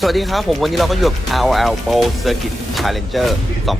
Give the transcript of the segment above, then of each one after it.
สวัสดีครับ ผมวันนี้เราก็อยู่กับ ROL Pro Circuit Challenger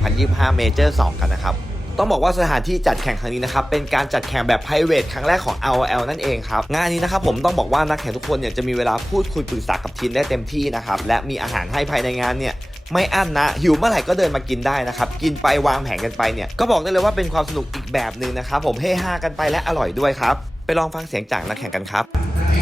2025 Major 2 กันนะครับ ต้องบอกว่าสถานที่จัดแข่งครั้งนี้นะครับ เป็นการจัดแข่งแบบ private ครั้งแรกของ ROL นั่นเองครับ งานนี้นะครับผมต้องบอกว่านักแข่งทุกคนเนี่ยจะมีเวลาพูดคุยปรึกษากับทีมได้เต็มที่นะครับ และมีอาหารให้ภายในงานเนี่ยไม่อั้นนะ หิวเมื่อไหร่ก็เดินมากินได้นะครับ กินไปวางแผนกันไปเนี่ยก็บอกได้เลยว่าเป็นความสนุกอีกแบบหนึ่งนะครับผมเฮฮากันไปและอร่อยด้วยครับไปลองฟังเสียงจากนักแข่งกันครับ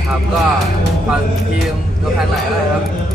ครับก็ฟังทีมตัวแทนไหนเลยครับ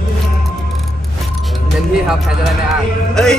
เต็มที่ครับใครจะได้ไม่อ้างเอ้ย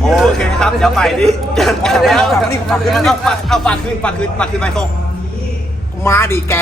โอเคครับเดี๋ยวไปดิเดี๋ยวฝากนี่ฝากคืนนี่ฝากเอาฝากคืนฝากคืนฝากคืนไปส่งมาดิแก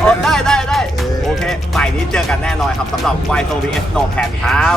โอ้ได้ได้ได้โอเคฝ่ายนี้เจอกันแน่นอนครับสำหรับ y s o vs No Pan ครับ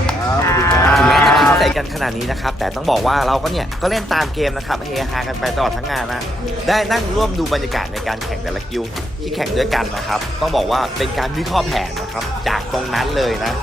ถึงแม้จะคิดใส่กันขนาดนี้นะครับ แต่ต้องบอกว่าเราก็เนี่ย ก็เล่นตามเกมนะครับเฮฮากันไปตลอดทั้งงานนะ ได้นั่งร่วมดูบรรยากาศในการแข่งแต่ละกิลด์ที่แข่งด้วยกันนะครับ ต้องบอกว่าเป็นการวิเคราะห์แผนนะครับ จากตรงนั้นเลยนะ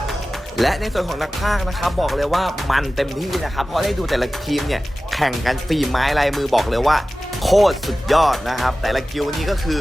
และในส่วนของนักพากย์นะครับบอกเลยว่ามันเต็มที่นะครับเพราะได้ดูแต่ละทีมเนี่ยแข่งกันฝีไม้ลายมือบอกเลยว่า โคตรสุดยอดนะครับ แต่ละกิลด์นี้ก็คือ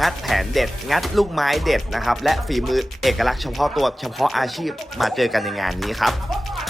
งัดแผนเด็ด งัดลูกไม้เด็ดนะครับ และฝีมือเอกลักษณ์เฉพาะตัวเฉพาะอาชีพมาเจอกันในงานนี้ครับ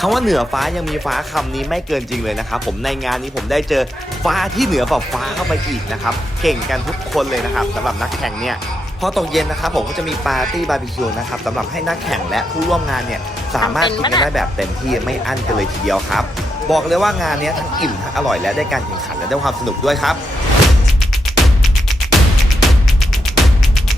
คำว่าเหนือฟ้ายังมีฟ้าคำนี้ไม่เกินจริงเลยนะครับ ผมในงานนี้ผมได้เจอฟ้าที่เหนือกว่าฟ้าเข้าไปอีกนะครับ เก่งกันทุกคนเลยนะครับสำหรับนักแข่งเนี่ยพอตกเย็นนะครับผมก็จะมีปาร์ตี้บาร์บีคิวนะครับสำหรับให้นักแข่งและผู้ร่วมงานเนี่ยสามารถกินกันได้แบบเต็มที่ไม่อั้นกันเลยทีเดียวครับ บอกเลยว่างานนี้ทั้งอิ่มทั้งอร่อยและได้การแข่งขันและได้ความสนุกด้วยครับ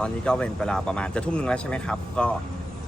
ตอนนี้ก็เป็นเวลาประมาณจะทุ่มหนึ่งแล้วใช่ไหมครับ ก็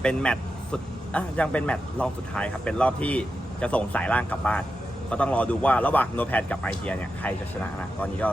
เป็นแมตช์สุดอะยังเป็นแมตช์รอบสุดท้ายครับ เป็นรอบที่จะส่งสายล่างกลับบ้าน ก็ต้องรอดูว่าระหว่างโนแพดกับไอเทียเนี่ยใครจะชนะนะ ตอนนี้ก็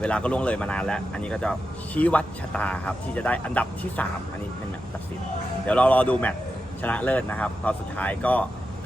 เวลาก็ล่วงเลยมานานแล้ว อันนี้ก็จะชี้วัดชะตาครับที่จะได้อันดับที่ 3 อันนี้เป็นแมตช์ตัดสิน เดี๋ยวเรารอดูแมตช์ชนะเลิศนะครับ ตอนสุดท้ายก็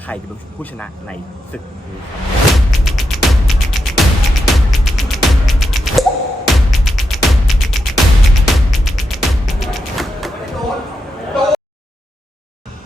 ใครจะเป็นผู้ชนะในศึกนี้ครับ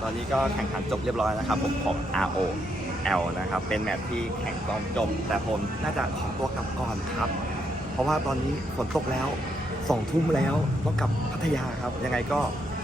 ตอนนี้ก็แข่งขันจบเรียบร้อยนะครับ ผมของ RO L นะครับ เป็นแมตช์ที่แข่งตอนจบ แต่ผมน่าจะขอตัวกลับก่อนครับ เพราะว่าตอนนี้ฝนตกแล้วสองทุ่มแล้วต้องกลับพัทยาครับ ยังไงก็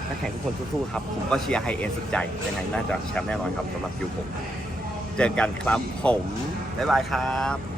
นักแข่งทุกคนสู้ๆครับ ผมก็เชียร์ไฮเอ็นสุดใจ ยังไงน่าจะแชมป์แน่นอนครับสำหรับคิวผม เจอกันครับผม บ๊ายบายครับ